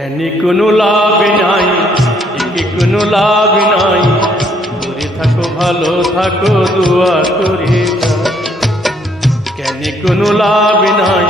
জ্ঞানী কোনো লাভ নাই, একে কোনো লাভ নাই। দূরে থাকো, ভালো থাকো, দোয়া করে জ্ঞানে কোনো লাভ নাই,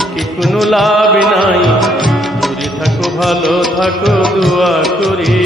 একে কোনো লাভ নাই। দূরে থাকো, ভালো থাকো, দোয়া করে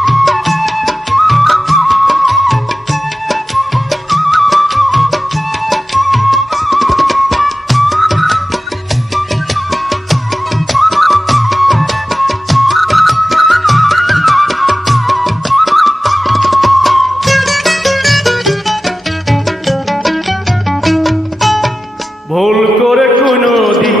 ভুল করে কোনো দিন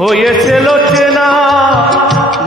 হয়েছিল চেনা,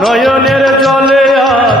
নয়নের জলে আর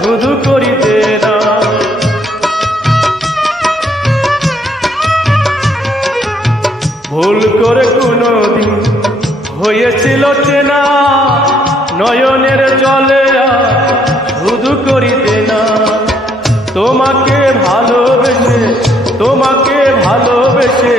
শুধু করিতে না। ভুল করে কোনো দিন হয়েছিল চেনা, নয়নের জলে শুধু করিতে না। তোমাকে ভালোবেসে তোমাকে ভালোবেসে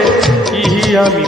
কি আমি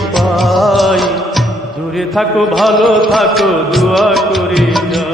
থাকো, ভালো থাকো, দোয়া করে যা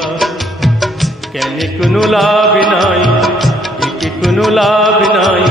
কেন কোনো লাভ নাই, একে কোনো লাভ নাই।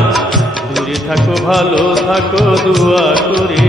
দূরে থাকো, ভালো থাকো, দোয়া করে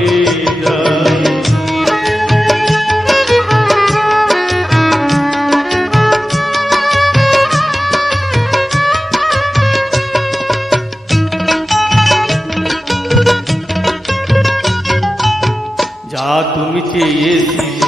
তুমি চেয়েছিলে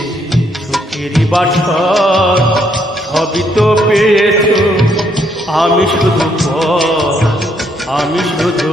সুখেরই বাসর, সবই তো পেয়েছ। আমি শুধু আমি শুধু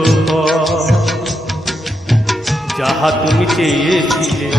যাহা তুমি চেয়েছিলে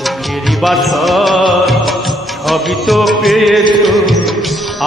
সুখেরই বাসর, সবই তো পেয়েছ।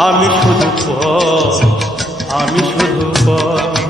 আমি শুধু আমি শুধু পর।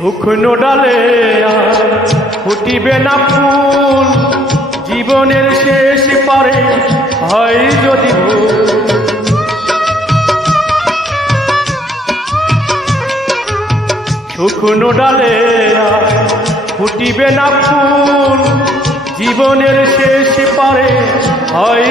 শুকনো ডালে ফুটিবে না ফুল। জীবনের শেষ পারে হয় যদি শুকনো ডালে ফুটিবে না ফুল। জীবনের শেষ পারে হয়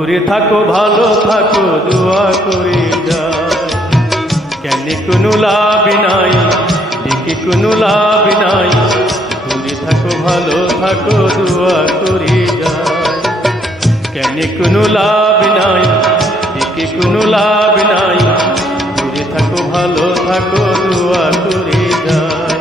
দূরে থাকো, ভালো থাকো, দোয়া করে যায় কেন কোনো লাভ নাই, দেখে কোনো লাভ নাই। দূরে থাকো, ভালো থাকো, দোয়া করে যায় কেন কোনো লাভ নাই, দেখে কোনো লাভ নাই। দূরে থাকো, ভালো থাকো, দোয়া করে যায়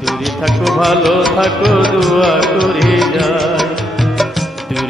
দূরে থাকো, ভালো থাকো, দোয়া করে যায়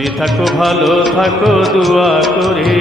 যদি থাকো ভালো থাকো দোয়া করে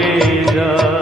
যা